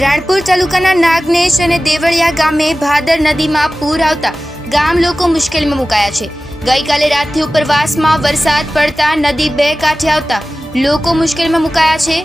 રાણપુર તાલુકાના નાગનેશ અને દેવળિયા ગામે ભાદર નદીમાં પૂર આવતા ગામ લોકો મુશ્કેલીમાં મુકાયા છે. ગઈકાલે રાતથી ઉપરવાસમાં વરસાદ પડતા નદી બે કાંઠે આવતા લોકો મુશ્કેલીમાં મુકાયા છે.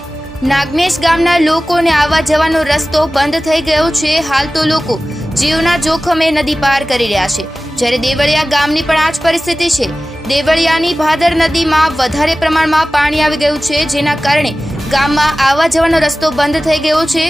નાગનેશ ગામના લોકોને આવવા જવાનો રસ્તો બંધ થઈ ગયો છે. હાલ તો લોકો જીવના જોખમે નદી પાર કરી રહ્યા છે. જ્યારે દેવળિયા ગામની પણ આ જ પરિસ્થિતિ છે. દેવળિયાની ભાદર નદીમાં વધારે પ્રમાણમાં પાણી આવી ગયું છે, જેના કારણે ગામમાં આવવા જવાનો રસ્તો બંધ થઈ ગયો છે.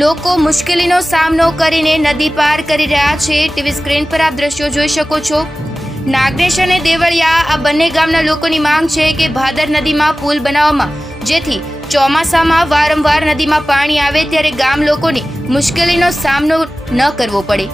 લોકો મુશ્કેલીનો સામનો કરીને નદી પાર કરી રહ્યા છે. ટીવી સ્ક્રીન પર આપ દ્રશ્યો જોઈ શકો છો. નાગરેશ અને દેવળિયા આ બંને ગામના લોકોની માંગ છે કે ભાદર નદીમાં પુલ બનાવવામાં. જેથી ચોમાસામાં વારંવાર નદીમાં પાણી આવે ત્યારે ગામ લોકોને મુશ્કેલીનો સામનો ન કરવો પડે.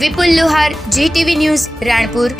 Vipul Luhar GTV news Ranpur.